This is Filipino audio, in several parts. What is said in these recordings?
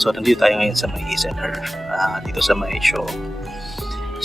So, nandito tayo ngayon sa may Is and Her. ah, dito sa may show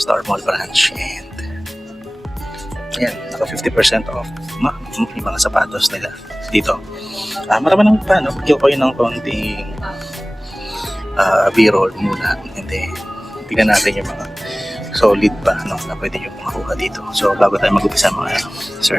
Star Mall Branch. And yan, naka 50% off no? yung mga sapatos nila dito. Ah, marami nang pa, no? Bigyan ko kayo ng konting ah, B-roll muna. And then, tingnan natin yung mga solid pa no, na pwede nyo makuha dito. So, bago tayo mag-upisa mga sir,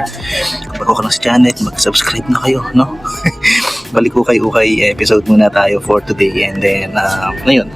bago ka lang sa channel, mag-subscribe na kayo, no? Balik ko kay Ukay episode muna tayo for today. And then, uh, ngayon,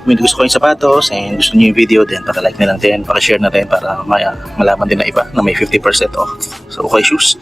kung may gusto ko yung sapatos and gusto niyo yung video, then paka-like na lang din, paka-share na rin para maya, malaman din na iba na may 50% off sa Ukay Shoes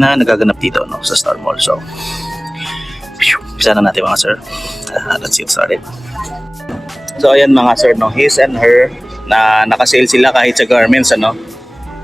na nagaganap dito no, sa Star Mall. So, umpisa na natin mga sir. Uh, let's get started. So ayan mga sir, no, his and her na nakasale sila kahit sa garments ano.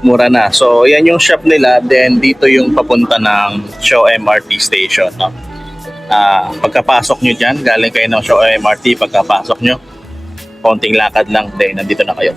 Mura na. So yan yung shop nila, then dito yung papunta ng Shaw MRT station, no. Ah, pagkapasok nyo dyan, galing kayo ng Shaw MRT, pagkapasok nyo, konting lakad lang, then nandito na kayo.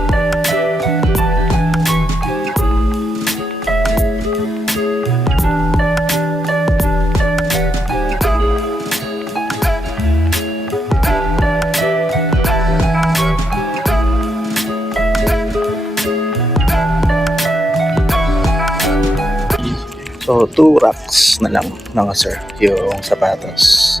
Two racks na lang mga sir, yung sapatos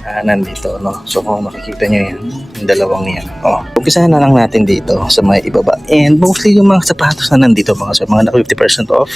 na nandito, no? So, kung makikita nyo yan, yung dalawang yan. Oh, umpisahan na lang natin dito sa may ibaba. And mostly yung mga sapatos na nandito mga sir, mga naka 50% off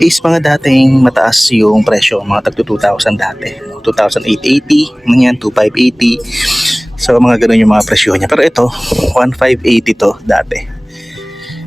is mga dating mataas yung presyo, mga tagto 2,000 dati. No? 2,880, ganyan, 2,580. So, mga ganun yung mga presyo niya. Pero ito, 1,580 to dati.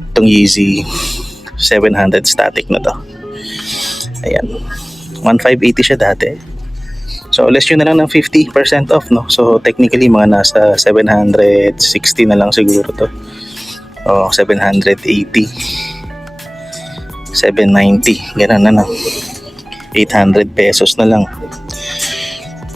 Itong Yeezy 700 static na to. Ayan. 1,580 siya dati. So, less yun na lang ng 50% off, no? So, technically, mga nasa 760 na lang siguro to. O, 780. 790. Ganun na, no? 800 pesos na lang.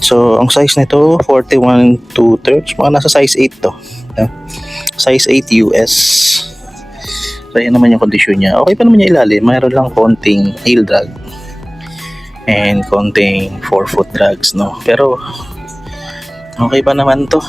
So, ang size nito, 41 2 thirds. Mga nasa size 8 to. Size 8 US. So, yan naman yung kondisyon niya. Okay pa naman niya ilalim. Mayroon lang konting heel drag and konting forefoot drags no? Pero okay pa naman to?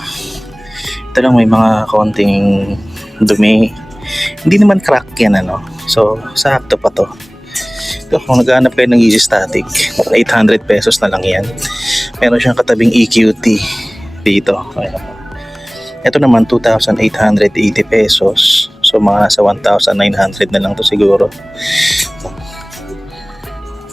Ito lang may mga konting dumi. Hindi naman crack yan ano? So sakto pa to. Ito kung naghahanap kayo ng easy static 800 pesos na lang yan. Meron siyang katabing EQT dito. Ito naman 2,880 pesos. So mga nasa 1,900 na lang to siguro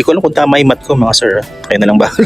Di ko alam kung tama yung math ko mga sir. Kaya na lang ba?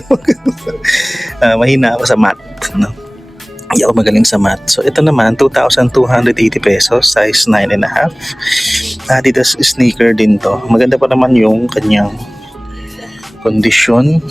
Ah, mahina ako sa math. No? Hindi ako magaling sa math. So ito naman, 2,280 pesos, size 9.5. Adidas sneaker din to. Maganda pa naman yung kanyang kondisyon.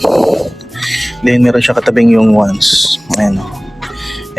Then meron siya katabing yung ones. Ayan. oh.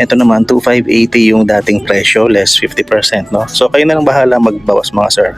Ito naman, 2,580 yung dating presyo, less 50%. No? So kayo na lang bahala magbawas mga sir.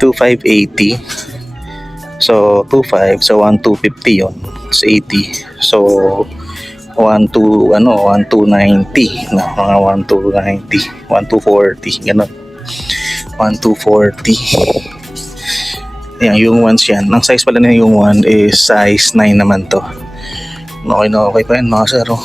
2,580. So, 2.5. So, 1,250 yun. It's 80. So, 1,2, ano, 1,290. No, mga 1,290. 1,240. Ganun. 1,240. Yan, yung ones yan. Ang size pala na yung one is size 9 naman to. Okay na okay pa yan mga sir. oh.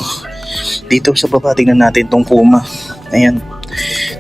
Dito sa baba, tingnan natin tong Puma. Ayan.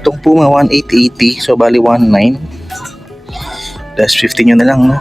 Tong Puma, 1,880. So, bali 1,9. Less 50 nyo na lang, no?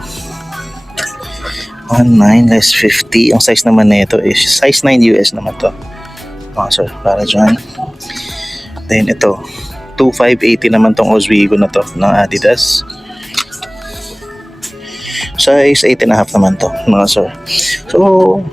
1.9 less 50. Ang size naman nito is size 9 US naman to. Mga sir, para dyan. Then ito, 2.580 naman tong Oswego na to ng Adidas. Size 8.5 naman to, mga sir. So,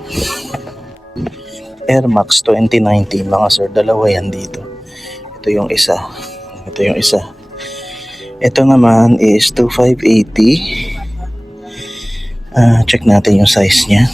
Air Max 2019 mga sir, dalawa yan dito. Ito yung isa. Ito yung isa. Ito naman is 2580. Ah, check natin yung size niya.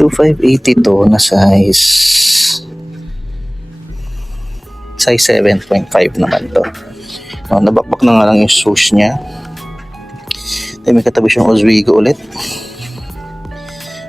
2580 to na size size 7.5 naman to. No, nabakbak na nga lang yung swoosh niya. Then may katabi siyang Oswego ulit.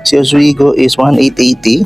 Si Oswego is 1880.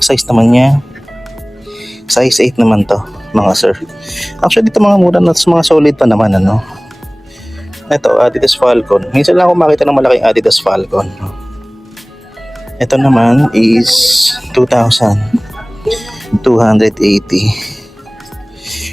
Size naman niya. Size 8 naman to, mga sir. Actually, dito mga mura na mga solid pa naman, ano. Ito, Adidas Falcon. Minsan lang ako makita ng malaking Adidas Falcon. Ito naman is 2,280.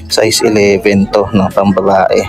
Size 11 to ng pambabae.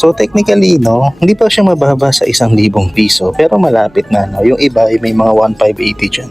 So technically, no, hindi pa siya mababa sa isang libong piso, pero malapit na, no. Yung iba ay may mga 1,580 dyan.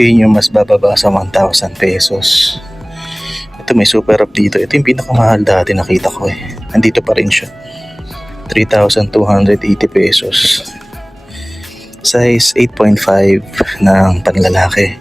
Yun yung mas bababa sa 1,000 pesos. Ito may super up dito. Ito yung pinakamahal dati nakita ko eh. Nandito pa rin siya. 3,280 pesos. Size 8.5 ng panlalaki.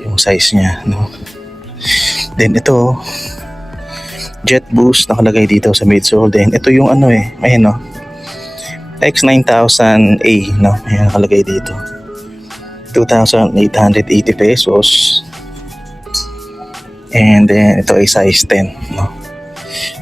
Yung size niya, no? Then ito, Jet Boost nakalagay dito sa midsole. Then ito yung ano eh, ayan no. X9000A, no? Ayan nakalagay dito. 2,880 pesos. And then ito ay size 10, no?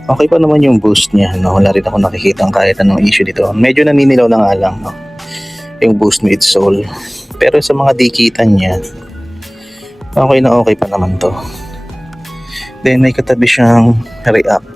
Okay pa naman yung boost niya, no? Wala rin ako nakikita ang kahit anong issue dito. Medyo naninilaw na nga lang, no? Yung boost midsole. Pero sa mga dikitan niya, okay na okay pa naman to. Then may katabi siyang react.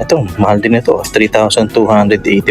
Ito, mahal din ito. 3,280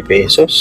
pesos.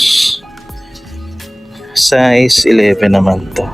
Size 11 naman to.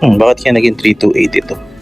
Hmm, bakit kaya naging 3,280 ito?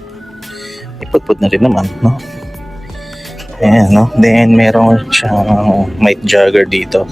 Ipagput na rin naman, no? Ayan, no? Then, meron siyang mic jogger dito.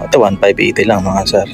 Ito, 1,580 lang mga sir.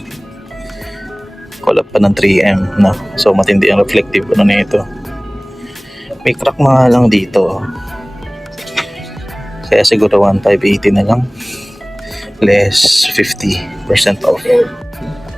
Collab pa ng 3M, no? So, matindi ang reflective ano nito. May crack na nga lang dito. Kaya siguro 1,580 na lang. Less 50% off.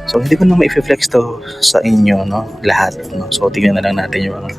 So, hindi ko na ma-flex to sa inyo, no? Lahat, no? So, tingnan na lang natin yung mga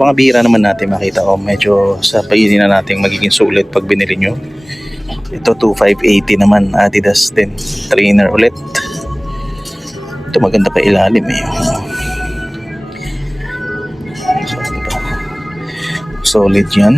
mga bira naman natin makita ko medyo sa paginin na natin magiging sulit pag binili nyo. Ito 2580 naman Adidas din. Trainer ulit. Ito maganda pa ilalim eh. Solid yan.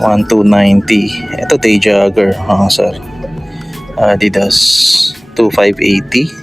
1290 ito day jogger ah sir. Adidas 2580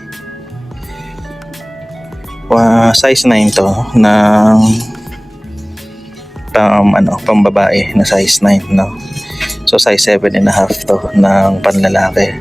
Size 9 to ng pang ano, pambabae na size 9 no. So size 7 and a half to ng panlalaki.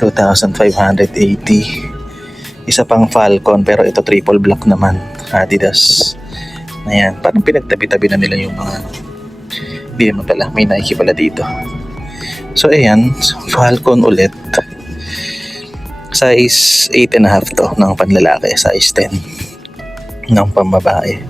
2,580. Isa pang Falcon pero ito triple block naman. Adidas. Ayan, parang pinagtabi-tabi na nila yung mga hindi naman pala, may Nike pala dito. So ayan, Falcon ulit size 8 and a half to ng panlalaki, size 10 ng pambabae.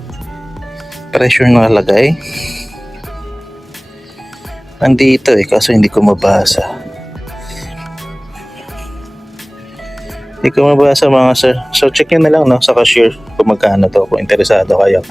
Pressure nakalagay. Nandito eh, kaso hindi ko mabasa. Hindi ko mabasa mga sir. So check nyo na lang no, sa cashier kung magkano to, kung interesado kayo.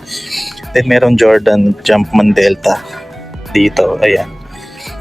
Then meron Jordan Jumpman Delta dito, ayan.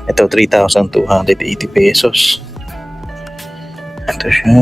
Ito 3,280 pesos. Ito siya.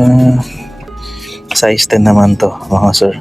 Size 10 naman to, mga sir.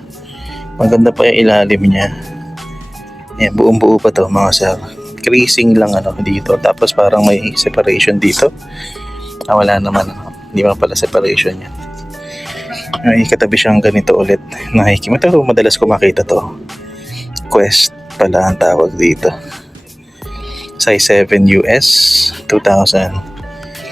Maganda pa yung ilalim niya. Ayan, buong buo pa to, mga sir. Creasing lang ano dito. Tapos parang may separation dito. Ah, wala naman. Ano. Hindi man pala separation niya. Ay, katabi siyang ganito ulit. Nakikita ito, madalas ko makita to. Quest pala ang tawag dito. Size 7 US, 2,280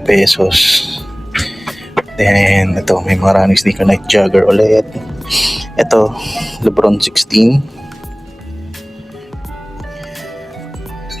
pesos. Then, ito, may mga running sneaker Nike Jogger ulit. Ito, Lebron 16.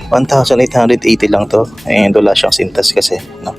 1,880 lang to. And wala siyang sintas kasi. No?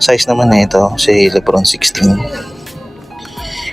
Size naman na ito, si Lebron 16.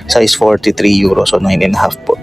Size 43 euro, so 9.5 po.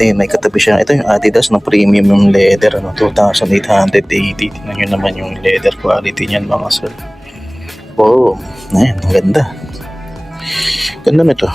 Then, may katabi siya. Ito yung Adidas ng premium yung leather, ano, 2,880. Tingnan nyo naman yung leather quality niyan mga sir. Wow, ayan, ang ganda. Ganda nito.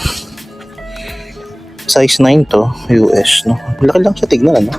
Size 9 to, US, no? Laki lang siya tignan, ano?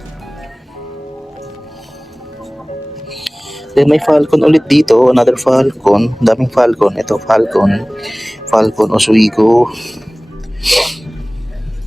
Then may Falcon ulit dito, another Falcon, daming Falcon. Ito Falcon, Falcon Oswego.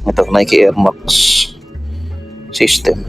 Ito, Nike Air Max system.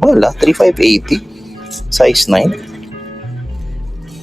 Wala, 3580. Size 9.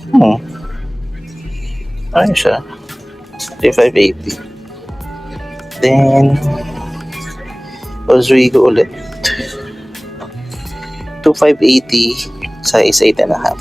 Hmm. Ayun siya. 3580. Then, Oswego ulit. 2580 size 8 and a half.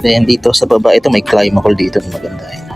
Then dito sa baba, ito may Climacool dito na maganda yun.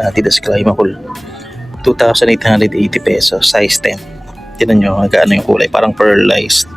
Adidas Climacool. 2,880 pesos, size 10. Tinan nyo, magkano yung kulay. Parang pearlized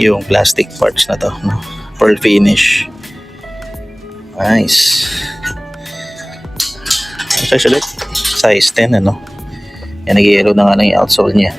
yung plastic parts na to. No? Pearl finish. Nice. Size ulit? Size 10, ano? Yan, nag-yellow na nga lang yung outsole niya.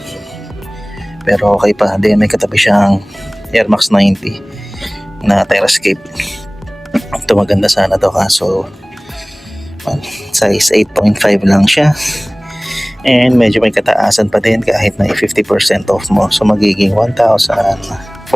Pero okay pa. Then may katabi siyang Air Max 90 na Terrascape. Ito maganda sana to kaso size 8.5 lang siya. And medyo may kataasan pa din kahit na 50% off mo. So magiging 1,440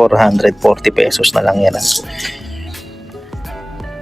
pesos na lang yan. ah.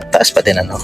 Taas pa din ano.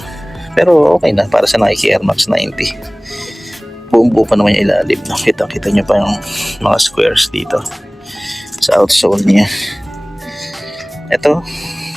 Pero okay na para sa Nike Air Max 90. Buong buo pa naman yung ilalim. No? Kita, kita nyo pa yung mga squares dito sa outsole niya. Ito,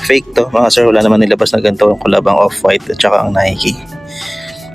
fake to. Mga sir, wala naman nilabas na ganito ang kulabang off-white at saka ang Nike.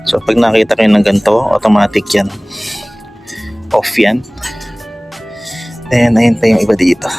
So, pag nakita kayo ng ganito, automatic yan. Off yan. Then, ayun pa yung iba dito.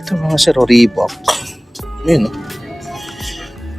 Ito mga sir, Reebok. Yun, oh.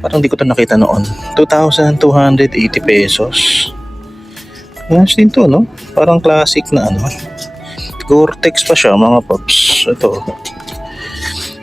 Parang di ko to nakita noon. 2,280 pesos. Nice din to, no? Parang classic na ano. Gore-Tex pa siya, mga paps. Ito.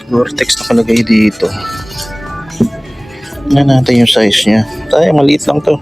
Gore-Tex nakalagay dito. Tingnan natin yung size niya. Tayo, maliit lang to.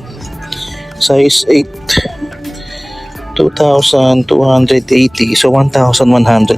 Size 8. 2,280. So, 1,140.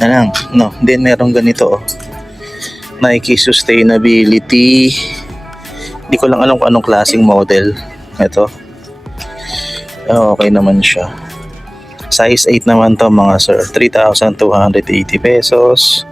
Na lang. No, then meron ganito, oh. Nike Sustainability. Hindi ko lang alam kung anong klaseng model. Ito. Ah, Okay naman siya. Size 8 naman to mga sir. 3,280 pesos.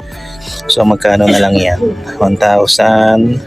So magkano na lang yan? 1,640.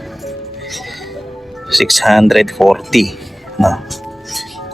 No.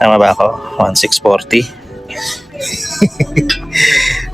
Tama ba ako? 1,640.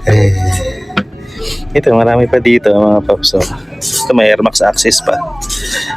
eh, ito, marami pa dito mga paps. oh. Ito may Air Max Axis pa.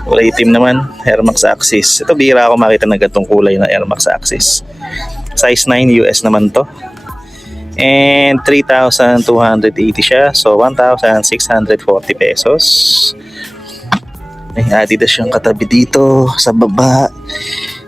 Kulay itim naman, Air Max Axis. Ito bihira ako makita ng gantong kulay na Air Max Axis. Size 9 US naman to. And 3,280 siya. So 1,640 pesos. May Adidas siyang katabi dito sa baba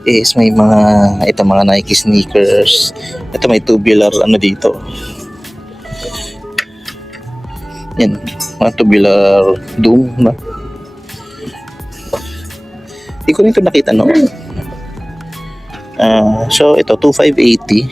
is may mga ito mga Nike sneakers. Ito may tubular ano dito. Yan, mga tubular doom na. Hindi ko nito nakita noon. Ah, so ito 2580.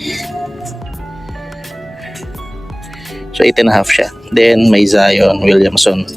So 8 and a half siya. Then may Zion Williamson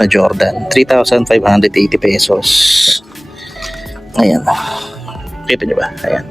na Jordan. 3,580 pesos. Ayan. Kita nyo ba? Ayan.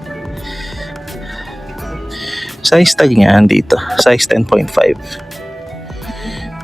Size tag niya dito. Size 10.5.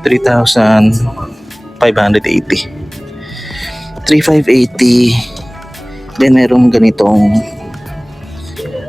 3,580. 3,580. Then merong ganitong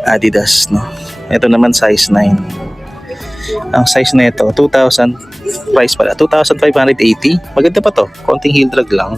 Adidas, no? Ito naman size 9. Ang size nito 2,000 price pala 2,580 maganda pa to konting heel drag lang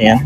ayan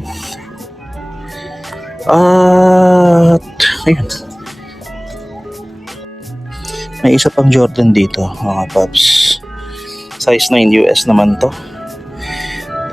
at ayun may isa pang Jordan dito mga paps size 9 US naman to.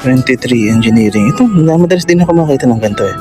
23 engineering. Ito madalas din ako makita ng ganito eh.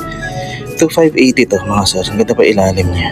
2,580 to mga sir. Ang ganda pa ilalim niya.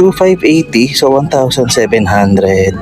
2,580 so 1,700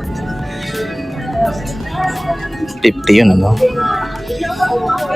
50 yun ano?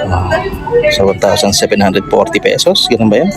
Ah, so 1,740 pesos. Ganun ba yan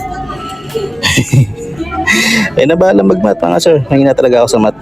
eh nabala magmat mga sir. Mahina talaga ako sa mat.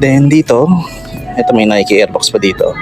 Then dito ito may Nike Airbox pa dito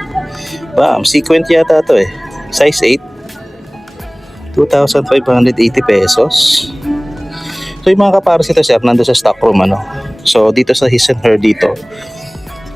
bam sequent yata to eh size 8 2,580 pesos So yung mga kapares ito sir, nando sa stock room ano. So dito sa his and her dito,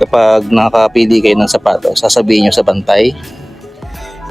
kapag nakakapili kayo ng sapatos, sasabihin nyo sa bantay.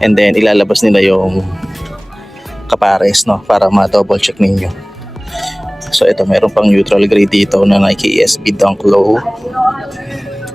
And then ilalabas nila yung kapares, no? Para ma-double check ninyo. So, ito, meron pang neutral gray dito na Nike SB Dunk Low.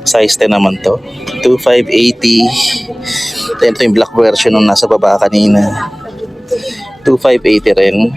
Size 10 naman to. 2580. Then, ito yung black version nung nasa baba kanina. 2580 rin.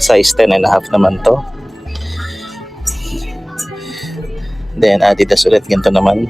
Size 10 and a half naman to. Then, Adidas ulit. Ganito naman.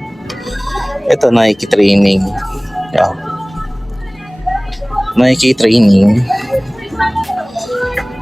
Ito, Nike Training. Yeah. Nike Training.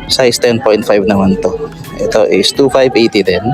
Size 10.5 naman to. Ito is 2580 din.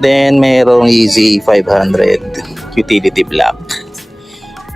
Then, merong Easy 500 Utility Black.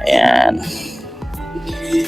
Ayan.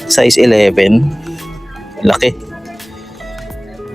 Size 11. Laki.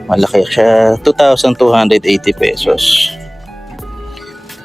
Malaki siya. 2,280 pesos.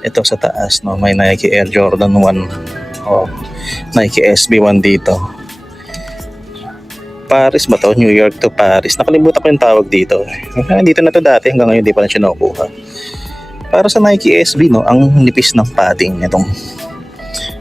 Ito sa taas, no, may Nike Air Jordan 1. Oh, Nike SB1 dito. Paris ba to? New York to Paris. Nakalimutan ko yung tawag dito. Ah, Dito na to dati. Hanggang ngayon di pa na siya nakukuha. Para sa Nike SB, no, ang nipis ng padding nitong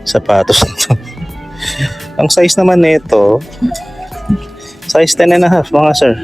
sapatos na to. ang size naman nito, size 10 and a half, mga sir.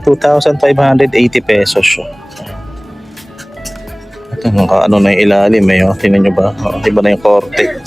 2,580 pesos siya. Ito, naka, ano na yung ilalim eh. Oh. Tingnan nyo ba? Oh, iba na yung korte.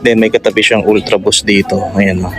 Then may katabi siyang ultra boost dito. Ayan oh.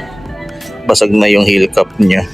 Basag na yung heel cup niya.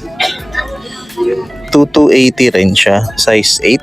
2280 rin siya. Size 8.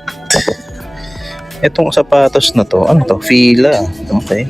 Itong sapatos na to, ano to? Fila. Okay.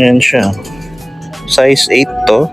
Ayan siya. Size 8 to.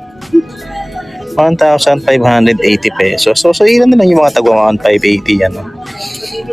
1,580 pesos. So, so ilan na lang yung mga tagwa 1,580 yan. No?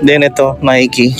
Then ito, Nike.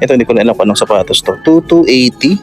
Ito, hindi ko na alam kung anong sapatos to. 2,280.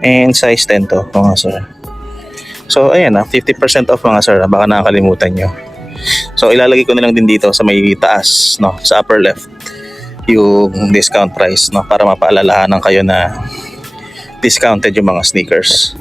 And size 10 to, mga sir. So, ayan na, 50% off mga sir. ah. Baka nakakalimutan nyo. So, ilalagay ko na lang din dito sa may taas, no, sa upper left, yung discount price, no, para mapaalalahanan kayo na discounted yung mga sneakers.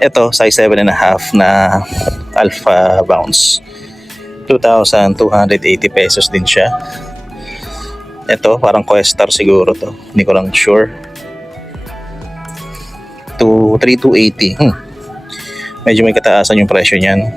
Ito, size 7 and a half na Alpha Bounce. 2,280 pesos din siya. Ito, parang Questar siguro to. Hindi ko lang sure. To 3,280. Hmm. Medyo may kataasan yung presyo niyan.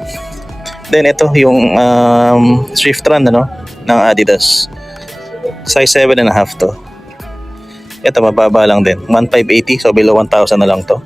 Then ito, yung um, Swift Run ano, ng Adidas. Size 7 and a half to. Ito, mababa lang din. 1,580, so below 1,000 na lang to.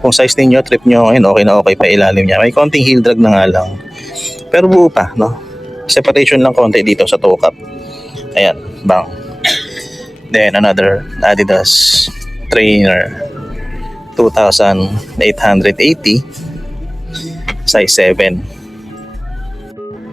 Kung size ninyo, trip nyo ngayon, okay na okay pa ilalim niya. May konting heel drag na nga lang. Pero buo pa, no? Separation lang konti dito sa toe cap. Ayan, bang. Then another Adidas trainer 2,880 size 7.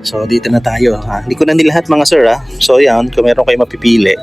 So dito na tayo ha. Hindi ko na nilahat mga sir ha. So yan, kung meron kayo mapipili,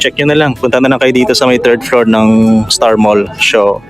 check nyo na lang. Punta na lang kayo dito sa may third floor ng Star Mall Show.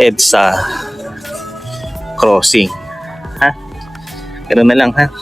EDSA Crossing. Ha? Ganun na lang ha.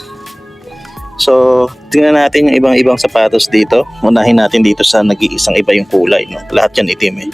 So, tingnan natin yung ibang-ibang sapatos dito. Unahin natin dito sa nag-iisang iba yung kulay. No? Lahat yan itim eh.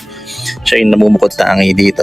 Siya yung namumukod tangi dito.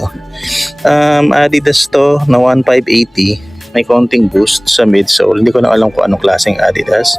Um, Adidas to na 1580. May konting boost sa midsole. Hindi ko na alam kung anong klaseng Adidas.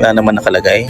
Wala naman nakalagay.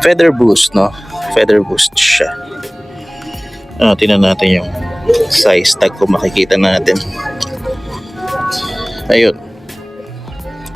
Feather boost, no? Feather boost siya. Ah, tingnan natin yung size tag kung makikita natin. Ayun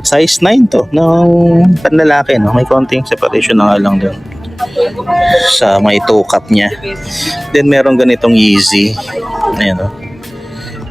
size 9 to ng panlalaki no may konting separation na nga lang doon sa may toe cap niya then meron ganitong Yeezy ayan no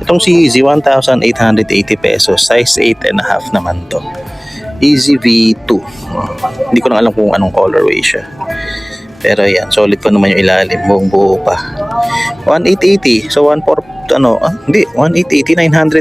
itong si Yeezy 1,880 pesos. Size 8 and a half naman to. Easy V2 Oh, hindi ko na alam kung anong colorway siya. Pero yan solid pa naman yung ilalim. Buong buo pa. 1880 so 14 ano ah, hindi. 1880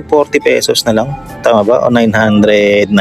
940 pesos na lang. Tama ba? O 990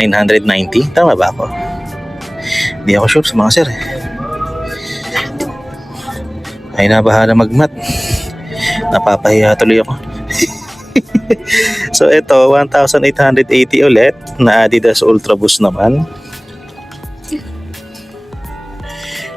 990 tama ba ako? Hindi ako sure sa mga sir eh. ay nabahala magmat napapahiya tuloy ako. So ito 1,880 ulit na Adidas Ultra Boost naman.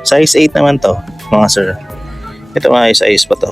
Size 8 naman to mga sir. Ito mga size pa to.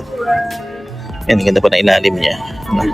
Yan ganda pa na ilalim niya. No?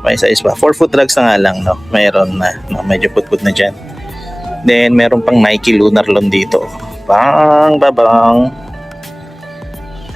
may size pa. 4 foot drags na nga lang no? mayroon na no? medyo put-put na dyan. Then meron pang Nike Lunar Lon dito pang babang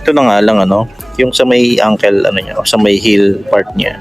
Ito na nga lang ano, yung sa may ankle ano niya, sa may heel part niya.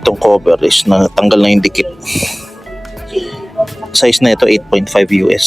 Itong cover is na tanggal na yung dikit. Size na ito 8.5 US.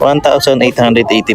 1,880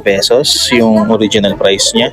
pesos yung original price niya.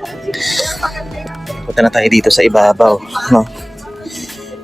Punta na tayo dito sa ibabaw, no.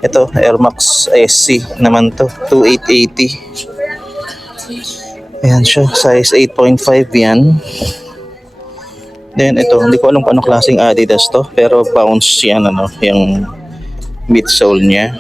Ito, Air Max SC naman to, 2880. Ayan siya, size 8.5 yan. Then ito, hindi ko alam kung anong klaseng Adidas to, pero bounce yan ano, yung midsole niya.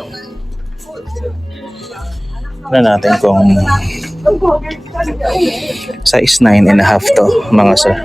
Ano natin kung size 9 and a half to, mga sir.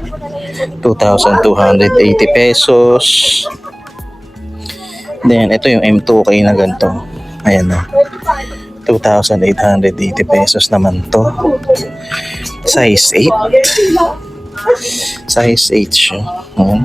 2,280 pesos. Then ito yung M2K na ganito. Ayan na. 2,880 pesos naman to. Size 8. Size 8 siya. Ayan.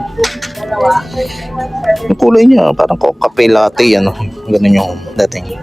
Yung kulay niya, parang kape latte, ano. Ganun yung dating.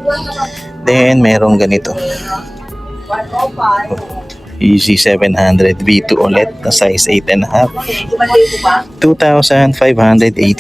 Then, meron ganito. Easy 700 V2 ulit na size 8 and a half. 2,580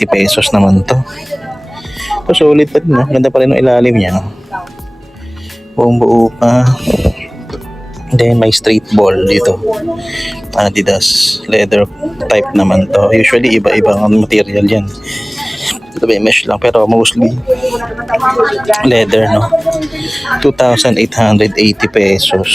pesos naman to. So, solid pa din. No? Ganda pa rin yung ilalim niya. Buong buo pa. Then, may straight ball dito. Adidas. Leather type naman to. Usually, iba-ibang material yan. Ito ba, mesh lang. Pero mostly, leather, no? 2,880 pesos.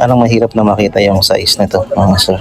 Parang mahirap na makita yung size nito, mga sir.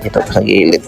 Ito sa gilid.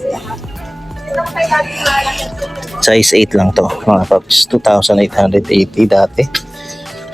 Size 8 lang to, mga paps. 2,880 dati.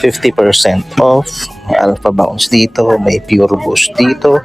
50% off. Alpha Bounce dito. May Pure Boost dito.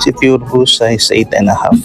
Si Pure Boost size 8 and a half.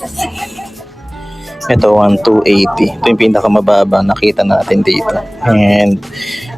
Ito, 1,280. Ito yung pinakamababa nakita natin dito. And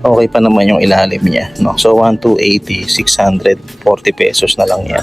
okay pa naman yung ilalim niya. No? So, 1,280, 640 pesos na lang yan.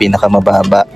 Pinakamababa.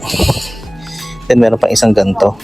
Then, meron pang isang ganto.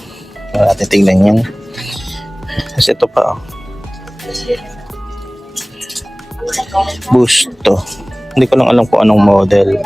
Natin tingnan yan. Kasi ito pa, oh. Boost to. Hindi ko lang alam kung anong model.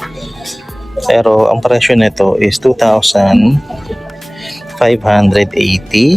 Pero ang presyo nito is 2,580.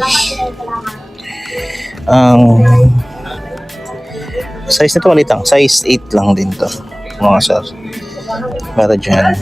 Ang size nito maliit. Size 8 lang din to. Mga sir. Para dyan.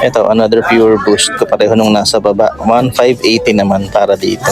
Ito, another pure boost ko pareho nung nasa baba. 1,580 naman para dito.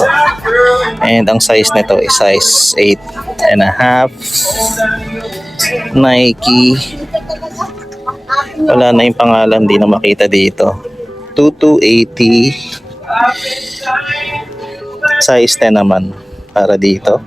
And ang size nito is size 8 and a half. Nike. Wala na yung pangalan, di na makita dito. 2280. Size 10 naman para dito.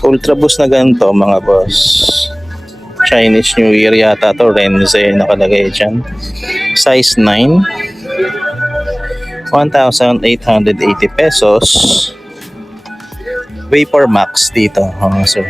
Ultra boost na ganito mga boss. Chinese New Year yata to Renze nakalagay dyan. Size 9. 1,880 pesos. Vapor Max dito. Oh, sir.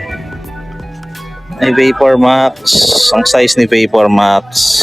May Vapor Max. Ang size ni Vapor Max.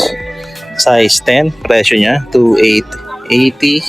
Size 10. Presyo niya. 2,880.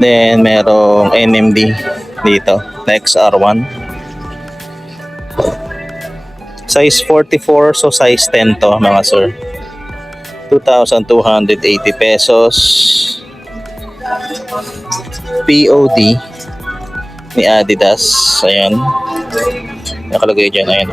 Then, merong NMD dito. na XR1. Size 44, so size 10 to mga sir. 2,280 pesos. POD ni Adidas. Ayan. Nakalagay dyan. Ayan.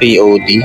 POD.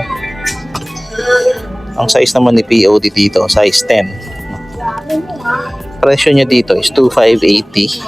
Ang size naman ni POD dito, size 10. Presyo niya dito is 2,580.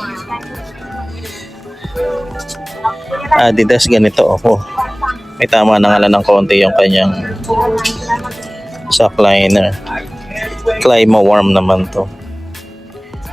Adidas ganito. Oh. May tama na nga lang ng konti yung kanyang sock liner. Clima warm naman to.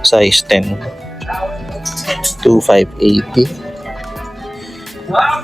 Size 10. 2,580.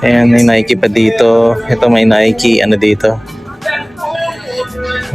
Ayan, may Nike pa dito. Ito may Nike, ano dito.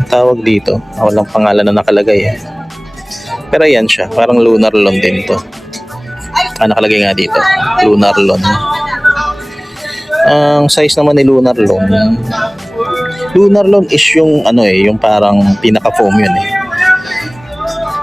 Ang tawag dito. Ah, Walang pangalan na nakalagay eh. Pero yan siya. Parang lunar loan din to. Ah, nakalagay nga dito. Lunar loan. Ang size naman ni lunar loan. Lunar loan is yung ano eh, yung parang pinaka-foam yun eh.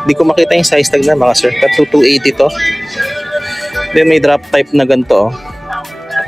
Hindi ko makita yung size tag na mga sir. Pero 280 to. Then may drop type na ganito. oh.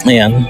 Ayan.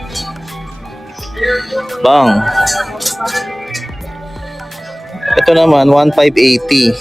Bang. Ito naman, 1,580.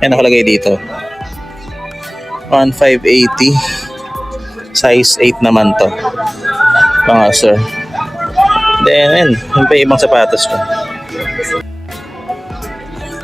Yan nakalagay dito. 1,580. Size 8 naman to. Mga sir. Then, yan. Yung pa ibang sapatos ko.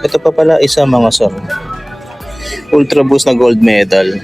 Ito pa pala isa mga sir. Ultra Boost na gold medal.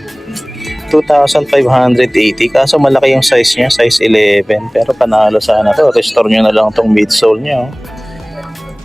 2,580 kaso malaki yung size niya, size 11 pero panalo sana to, restore nyo na lang tong midsole niya oh.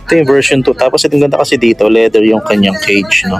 ito yung version 2 tapos itong ganda kasi dito, leather yung kanyang cage no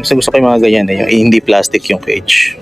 gusto gusto ko yung mga ganyan eh, yung hindi plastic yung cage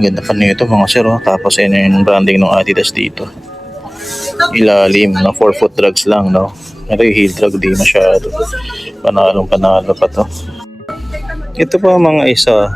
ganda pa nito mga sir oh. tapos yun yung branding ng Adidas dito ilalim no 4 foot drugs lang no pero yung heel drug di masyado panalong panalo pa to ito pa mga isa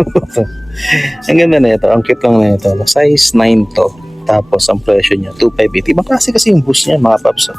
ang ganda na ito. Ang cute lang na ito. Size 9 to. Tapos ang presyo niya, 2,580. Ibang klase kasi yung boost niya, mga paps. oh.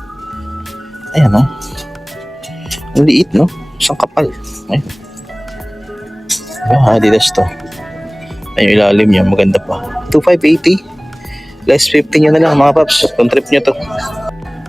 Ayan, oh. Ang liit, no? Isang kapal. Ayan. Adidas to. Ayun, ilalim niya. Maganda pa. 2,580. Less 50 nyo na lang, mga paps. Kung trip nyo to.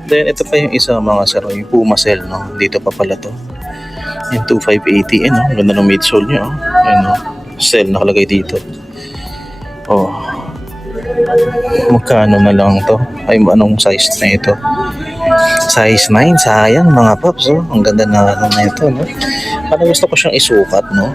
Then, ito pa yung isa, mga saro. Yung Puma Cell, no? Dito pa pala to. Yung 2,580. Ayan, oh. Ang Ganda ng midsole niya, oh. Ayan, oh. Cell nakalagay dito. Oh. Magkano na lang to? Ay, anong size na ito? Size 9, sayang mga paps, oh. Ang ganda na ano na ito, no? Parang gusto ko siyang isukat, no?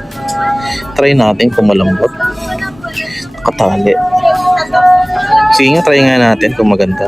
Try natin kung malambot. Katali. Sige nga, try nga natin kung maganda.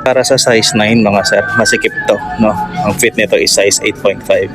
Para sa size 9 mga sir, masikip to, no? Ang fit nito is size 8.5.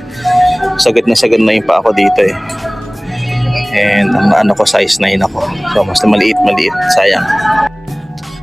Sagad na sagad na yung pa ako dito eh. And ang ano ko size 9 ako. So mas maliit maliit, sayang.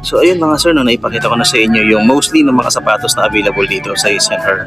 So ayun mga sir, no, naipakita ko na sa inyo yung mostly ng mga sapatos na available dito sa Is and Her.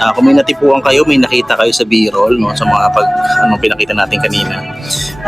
Ah, kung may natipuan kayo, may nakita kayo sa B-roll, no, sa mga pag, anong pinakita natin kanina,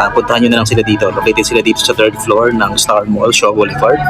ah, puntahan nyo na lang sila dito. Located sila dito sa third floor ng Star Mall, Shaw Boulevard.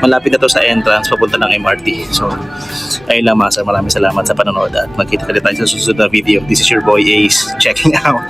Malapit na to sa entrance, papunta ng MRT. So, ayun lang mga sir, maraming salamat sa panonood at magkita ka tayo sa susunod na video. This is your boy Ace, checking out.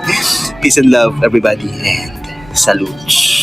Peace and love everybody and salute.